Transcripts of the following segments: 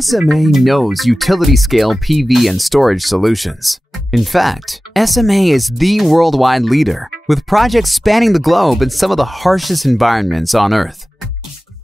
SMA knows utility-scale PV and storage solutions. In fact, SMA is the worldwide leader, with projects spanning the globe in some of the harshest environments on Earth.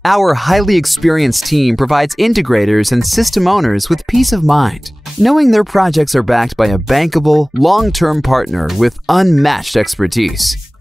Our highly experienced team provides integrators and system owners with peace of mind, knowing their projects are backed by a bankable, long-term partner with unmatched expertise.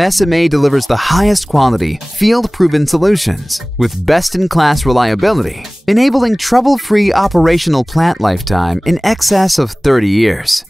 SMA delivers the highest quality, field-proven solutions with best-in-class reliability, enabling trouble-free operational plant lifetime in excess of 30 years.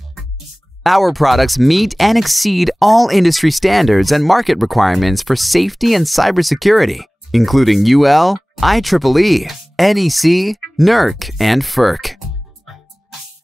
Our products meet and exceed all industry standards and market requirements for safety and cybersecurity, including UL, IEEE, NEC, NERC, and FERC.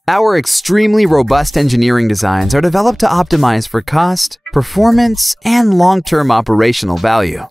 Our extremely robust engineering designs are developed to optimize for cost, performance, and long-term operational value.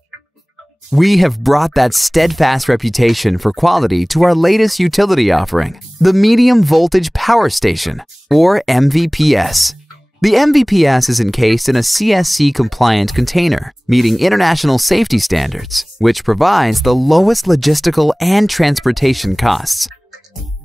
We have brought that steadfast reputation for quality to our latest utility offering, the Medium Voltage Power Station, or MVPS. The MVPS is encased in a CSC-compliant container, meeting international safety standards, which provides the lowest logistical and transportation costs.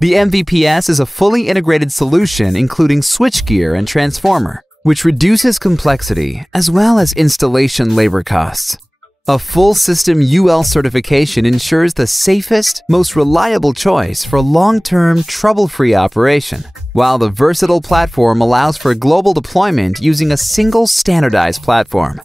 The MVPS is a fully integrated solution including switchgear and transformer, which reduces complexity as well as installation labor costs. A full system UL certification ensures the safest, most reliable choice for long-term, trouble-free operation, while the versatile platform allows for global deployment using a single standardized platform.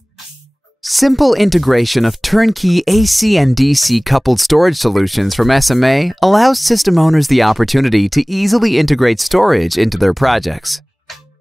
Simple integration of turnkey AC and DC coupled storage solutions from SMA allows system owners the opportunity to easily integrate storage into their projects.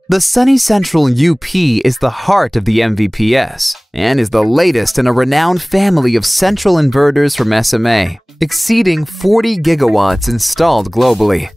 The Sunny Central UP is the heart of the MVPS and is the latest in a renowned family of central inverters from SMA, exceeding 40 gigawatts installed globally.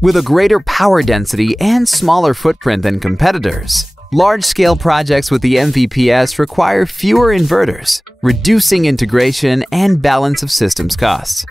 With a greater power density and smaller footprint than competitors, Large-scale projects with the MVPS require fewer inverters, reducing integration and balance of systems costs.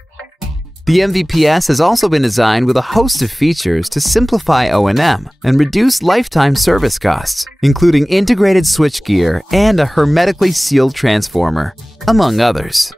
The MVPS has also been designed with a host of features to simplify O&M and reduce lifetime service costs, including integrated switchgear and a hermetically sealed transformer, among others.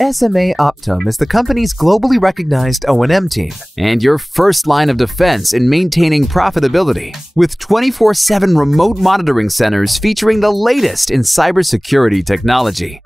SMA Optum is the company's globally recognized O&M team and your first line of defense in maintaining profitability with 24-7 remote monitoring centers featuring the latest in cybersecurity technology.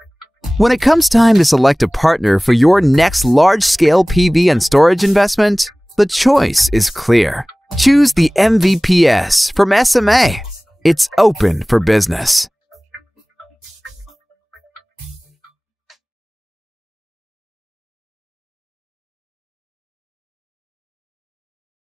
When it comes time to select a partner for your next large-scale PV and storage investment, the choice is clear. Choose the MVPS from SMA. It's open for business.